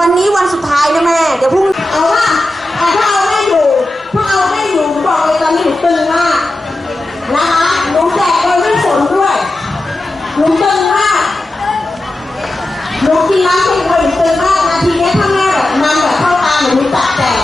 วันนี้วันสุดท้ายนะแม่ เดี๋ยวพรุ่งเอาว่าเอาถ้าเอาไม่อยู่ถ้าเอาไม่อยู่บอกเลยตอนนี้หนูตึงมากนะคะหนูแดกโดยไม่สนด้วยหนูตึงมากหนูกินน้ำเค็มไปนตึงมากนาทีนี้ถ้าแม่แบบนำแบบเข้าตาหนูตัดแตก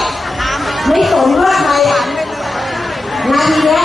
ไม่สนด้วยใครอะนาทีนี้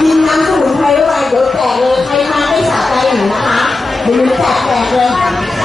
กินน้ำสมุนไพรด้วยเดี๋ยวแตกเลย 你们大声。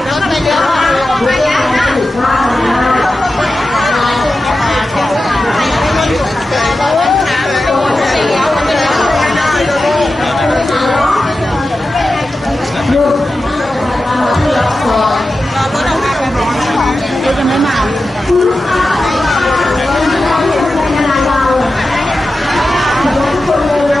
como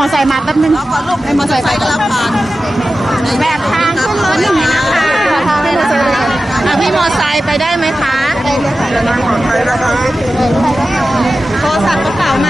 มอไซค์มาแป๊บนึงให้มอไซค์ไปก็รับผ่านแบบทางขึ้นรถหนึ่งนะคะอะพี่มอไซค์ไปได้ไหมคะ โทรศัพท์กระเป๋ามา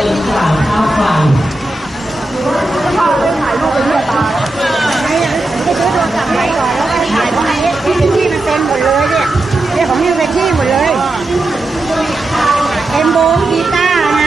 ไกลที่มันเต็มหมดเลยเนี่ยเนี่ยของนิวเป็นที่หมดเลยเอ็มโบกีตาร์ไง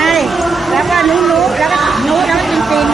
แล้วก็นุ้นุแล้วก็นุแล้วก็จินจิน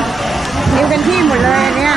นิวเป็นที่หมดเลยอันเนี่ย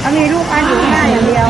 เขามีลูกอันอยู่หน้าอย่างเดียว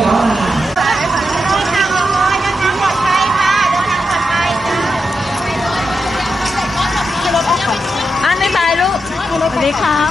รูปสวัสดีครับ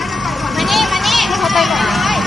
มานี่มานี่เขาไปก่อนเลย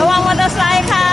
ระวังมอเตอร์ไซค์ค่ะ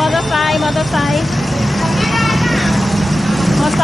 มอเตอร์ไซค์ มอเตอร์ไซค์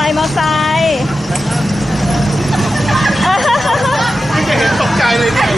มอเตอร์ไซค์มอเตอร์ไซค์ไม่เห็นตกใจเลยเนี่ย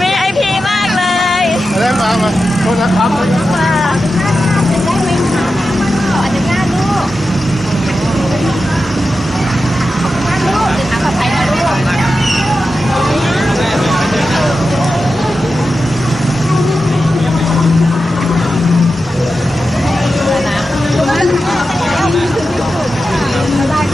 VIP มากเลย ได้มามาโทษนะครับ